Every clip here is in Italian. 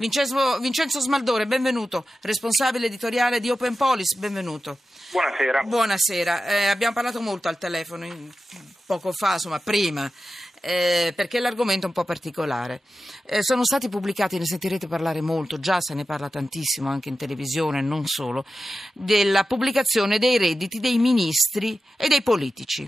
Vincenzo, Vincenzo Smaldore, benvenuto, responsabile editoriale di Open Police, benvenuto. Buonasera. Buonasera, eh, abbiamo parlato molto al telefono poco fa, insomma prima, eh, perché l'argomento è un po' particolare. Eh, sono stati pubblicati, ne sentirete parlare molto, già se ne parla tantissimo anche in televisione, non solo, della pubblicazione dei redditi dei ministri e dei politici.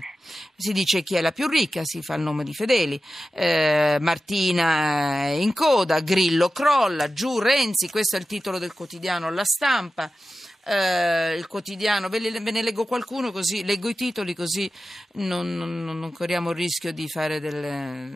Si dice chi è la più ricca, si fa il nome di Fedeli, eh, Martina in coda, Grillo crolla, giù Renzi, questo è il titolo del quotidiano La Stampa eh, il quotidiano, ve, le, ve, ne leggo qualcuno così, leggo i titoli così non, non, non corriamo il rischio di fare delle,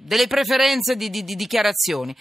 delle preferenze di, di, di, dichiarazioni,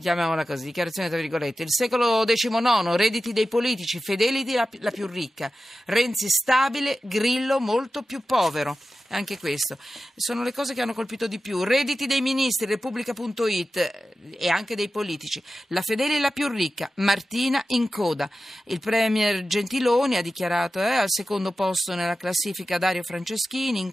chiamiamola così, dichiarazioni tra virgolette. Il secolo XIX, redditi dei politici, Fedeli la, la più ricca, Renzi stabile, Grillo molto più povero anche questo. Sono le cose che hanno colpito di più. Redditi dei ministri, Repubblica.it eh, e anche dei politici. La Fedele è la più ricca, Martina in coda. Il premier Gentiloni ha dichiarato eh, al secondo posto nella classifica Dario Franceschini, in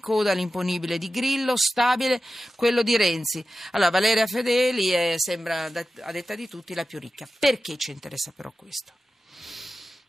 coda l'imponibile di Grillo, stabile quello di Renzi. Allora Valeria Fedeli è, sembra, a detta di tutti, la più ricca. Perché ci interessa però questo?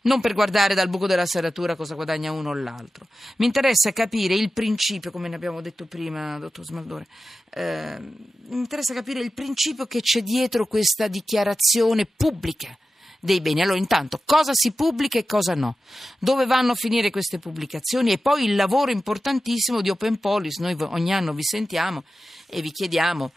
Non per guardare dal buco della serratura cosa guadagna uno o l'altro. Mi interessa capire il principio, come ne abbiamo detto prima, dottor Smaldore, eh, mi interessa capire il principio che c'è dietro questa dichiarazione pubblica dei beni. Allora, intanto, cosa si pubblica e cosa no? Dove vanno a finire queste pubblicazioni? E poi il lavoro importantissimo di Open Police. Noi ogni anno vi sentiamo e vi chiediamo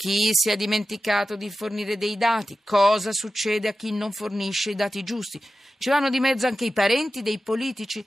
chi si è dimenticato di fornire dei dati, cosa succede a chi non fornisce i dati giusti. Ci vanno di mezzo anche i parenti dei politici.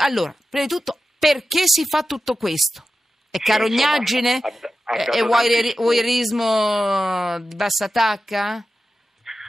Allora, prima di tutto, perché si fa tutto questo? È carognaggine? È voyeurismo di bassa tacca?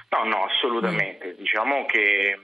No, no, assolutamente. Mm. Diciamo che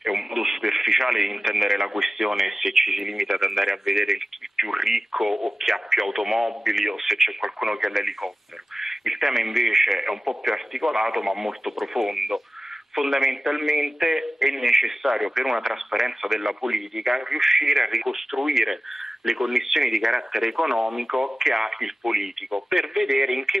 è un modo superficiale di intendere la questione se ci si limita ad andare a vedere il più ricco o chi ha più automobili o se c'è qualcuno che ha l'elicottero. Il tema invece è un po' più articolato ma molto profondo fondamentalmente è necessario per una trasparenza della politica riuscire a ricostruire le connessioni di carattere economico che ha il politico per vedere in che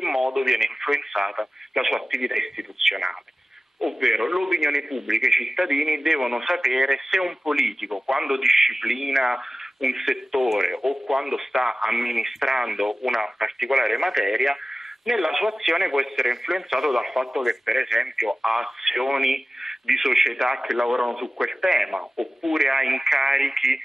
modo viene influenzata la sua attività istituzionale. Ovvero l'opinione pubblica e i cittadini devono sapere se un politico quando disciplina un settore o quando sta amministrando una particolare materia nella sua azione può essere influenzato dal fatto che per esempio ha azioni di società che lavorano su quel tema oppure ha incarichi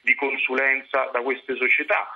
di consulenza da queste società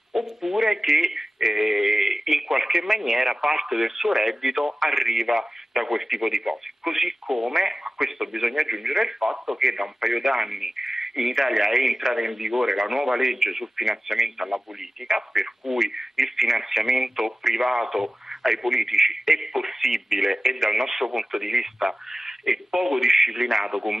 oppure che eh, in qualche maniera parte del suo reddito arriva da quel tipo di cose. Così come a questo bisogna aggiungere il fatto che da un paio d'anni in Italia è entrata in vigore la nuova legge sul finanziamento alla politica, per cui il finanziamento privato ai politici è possibile e dal nostro punto di vista è poco disciplinato, con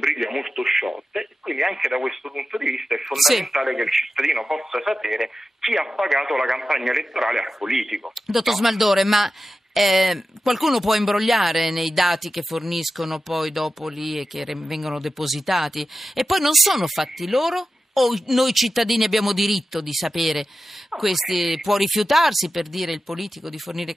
briglie molto sciolte, quindi anche da questo punto di vista è fondamentale sì. che il cittadino possa sapere chi ha pagato la campagna elettorale al politico. Dottor no? Smaldore, ma eh, qualcuno può imbrogliare nei dati che forniscono poi dopo lì e che vengono depositati e poi non sono fatti loro? O noi cittadini abbiamo diritto di sapere questi, può rifiutarsi per dire il politico di fornire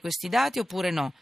questi dati oppure no?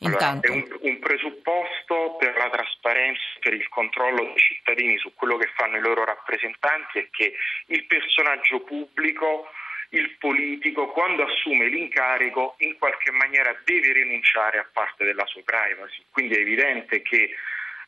Allora, è un, un, presupposto per la trasparenza, per il controllo dei cittadini su quello che fanno i loro rappresentanti è che il personaggio pubblico, il politico, quando assume l'incarico, in qualche maniera deve rinunciare a parte della sua privacy. Quindi è evidente che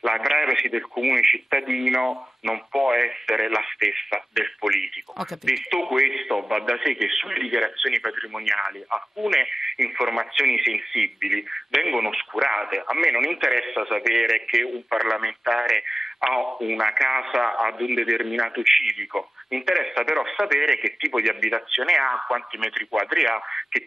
la privacy del comune cittadino non può essere la stessa del politico. Detto questo, va da sé che sulle dichiarazioni patrimoniali alcune informazioni sensibili vengono oscurate. A me non interessa sapere che un parlamentare ha una casa ad un determinato civico, mi interessa però sapere che tipo di abitazione ha, quanti metri quadri ha, che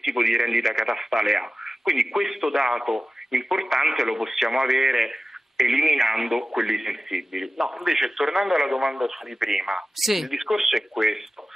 tipo di rendita catastale ha. Quindi questo dato importante lo possiamo avere eliminando quelli sensibili. No, invece tornando alla domanda su di prima, sì. il discorso è questo.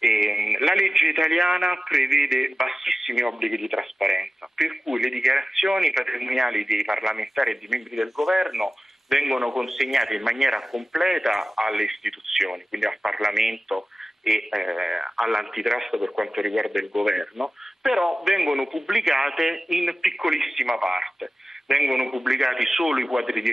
Eh, la legge italiana prevede bassissimi obblighi di trasparenza, per cui le dichiarazioni patrimoniali dei parlamentari e dei membri del governo vengono consegnate in maniera completa alle istituzioni, quindi al Parlamento e eh, all'antitrust per quanto riguarda il governo, però vengono pubblicate in piccolissima parte vengono pubblicati solo i quadri di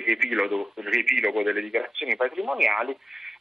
riepilogo, riepilogo delle dichiarazioni patrimoniali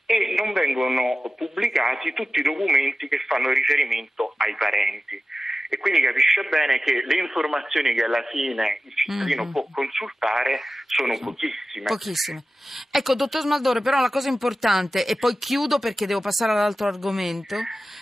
e non vengono pubblicati tutti i documenti che fanno riferimento ai parenti e quindi capisce bene che le informazioni che alla fine il cittadino mm-hmm. può consultare sono pochissime. Pochissime. Ecco, dottor Smaldore, però la cosa importante, e poi chiudo perché devo passare all'altro argomento,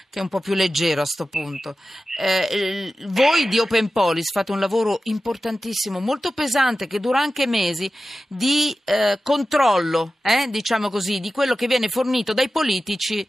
che è un po' più leggero a questo punto. Eh, voi di Open Police fate un lavoro importantissimo, molto pesante, che dura anche mesi, di eh, controllo, eh, diciamo così, di quello che viene fornito dai politici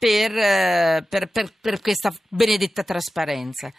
per, eh, per, per, per questa benedetta trasparenza.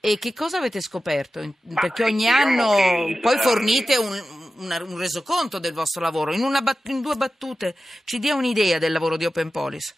E che cosa avete scoperto? Perché ogni anno poi fornite un, un, un, resoconto del vostro lavoro. In, bat- in, due battute ci dia un'idea del lavoro di Open Police.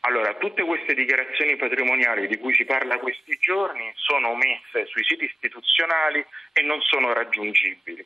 Allora, tutte queste dichiarazioni patrimoniali di cui si parla questi giorni sono messe sui siti istituzionali e non sono raggiungibili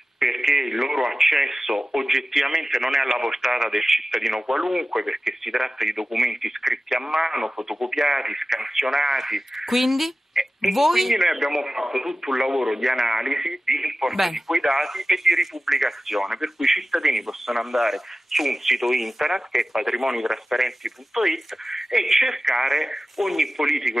perché il loro accesso oggettivamente non è alla portata del cittadino qualunque, perché si tratta di documenti scritti a mano, fotocopiati, scansionati. Quindi? E Voi... quindi noi abbiamo fatto tutto un lavoro di analisi, di import Beh. di quei dati e di ripubblicazione, per cui i cittadini possono andare su un sito internet che è patrimonitrasparenti.it e cercare ogni politico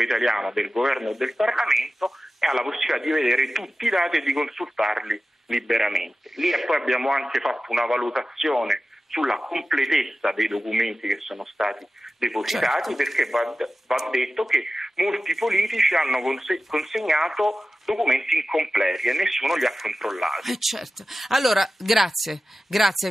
italiano del governo e del Parlamento e ha la possibilità di vedere tutti i dati e di consultarli liberamente. Lì poi abbiamo anche fatto una valutazione sulla completezza dei documenti che sono stati depositati, certo. perché va, va, detto che molti politici hanno consegnato documenti incompleti e nessuno li ha controllati. Eh certo. Allora, grazie, grazie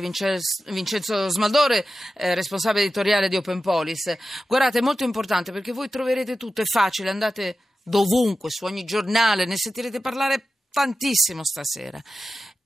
Vincenzo Smaldore, eh, responsabile editoriale di Open Police. Guardate, è molto importante perché voi troverete tutto, è facile, andate dovunque, su ogni giornale, ne sentirete parlare tantissimo stasera.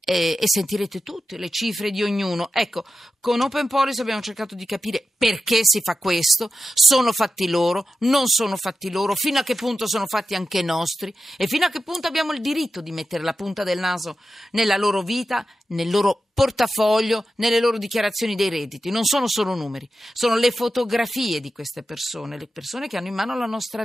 E, e, sentirete tutte le cifre di ognuno. Ecco, con Open Policy abbiamo cercato di capire perché si fa questo, sono fatti loro, non sono fatti loro, fino a che punto sono fatti anche nostri e fino a che punto abbiamo il diritto di mettere la punta del naso nella loro vita, nel loro portafoglio, nelle loro dichiarazioni dei redditi. Non sono solo numeri, sono le fotografie di queste persone, le persone che hanno in mano la nostra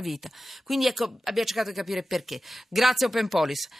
vita. Quindi ecco, abbiamo cercato di capire perché. Grazie Open Police.